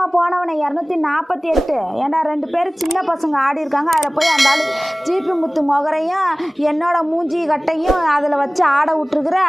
நாசமா போனவனை இரநூத்தி நாற்பத்தி எட்டு. ஏன்னா ரெண்டு பேரும் சின்ன பசங்க ஆடி இருக்காங்க. அதில் போய் அந்த ஆள் ஜிபி முத்து முகரையும் என்னோட மூஞ்சி கட்டையும் அதில் வச்சு ஆட விட்டுருக்குற.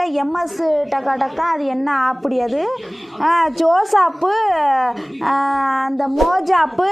அதில் எம்எஸ் டக்கா டக்கா அது என்ன அப்படி அது? ஜோசாப்பு அந்த மோஜாப்பு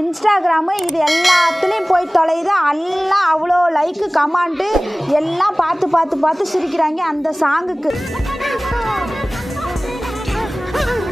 இன்ஸ்டாகிராமு இது எல்லாத்துலேயும் போய் தொலையுது. எல்லாம் அவ்வளோ லைக்கு கமாண்டு எல்லாம் பார்த்து பார்த்து பார்த்து சிரிக்கிறாங்க அந்த சாங்குக்கு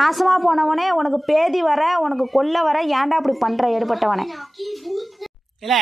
நாசமாக போனவனே உனக்கு பேதி வர உனக்கு கொல்ல வர ஏன்டா அப்படி பண்ணுற எடுபட்டவனே இல்ல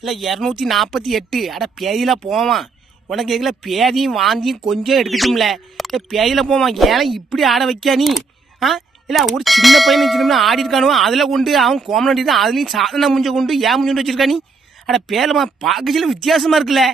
இல்ல இரநூத்தி நாற்பத்தி எட்டு. அட பேயில போவான். உனக்கு எதுல பேதியும் வாந்தியும் கொஞ்சம் எடுக்கட்டும்ல? ஏ பேயில போவான். ஏன் இப்படி ஆட வைக்க நீ? ஆ? இல்ல ஒரு சின்ன பையன் சின்ன ஆடி இருக்கானுவோ அதுல கொண்டு அவன் கோமனடி தான் அதுலயும் சாதனை முஞ்ச கொண்டு ஏன் முஞ்சு வச்சிருக்கா நீ? அட பேலமா பார்க்கச்சில வித்தியாசமா இருக்குல்ல.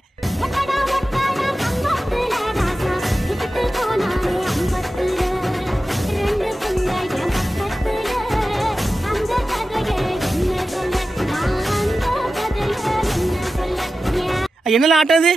என்னெல்லாம் என்னல ஆட்டம்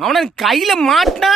அவனை கையில் மாட்டினா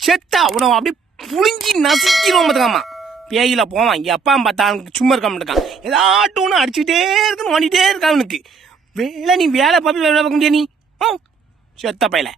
செத்தா அவனை அப்படியே புளிஞ்சி நசுக்கிடுவோம் பார்த்துக்காமா பேயில போவான். இங்க அப்பா பார்த்தா அவனுக்கு சும்மா இருக்க மாட்டேக்கான் ஏதாட்டும் ஒன்று அடிச்சுட்டே இருக்குன்னு ஓடிட்டே இருக்கான் அவனுக்கு. வேலை நீ வேலை பார்த்து வேலை பார்க்க முடியாது நீ? ஆ செத்த பையலை.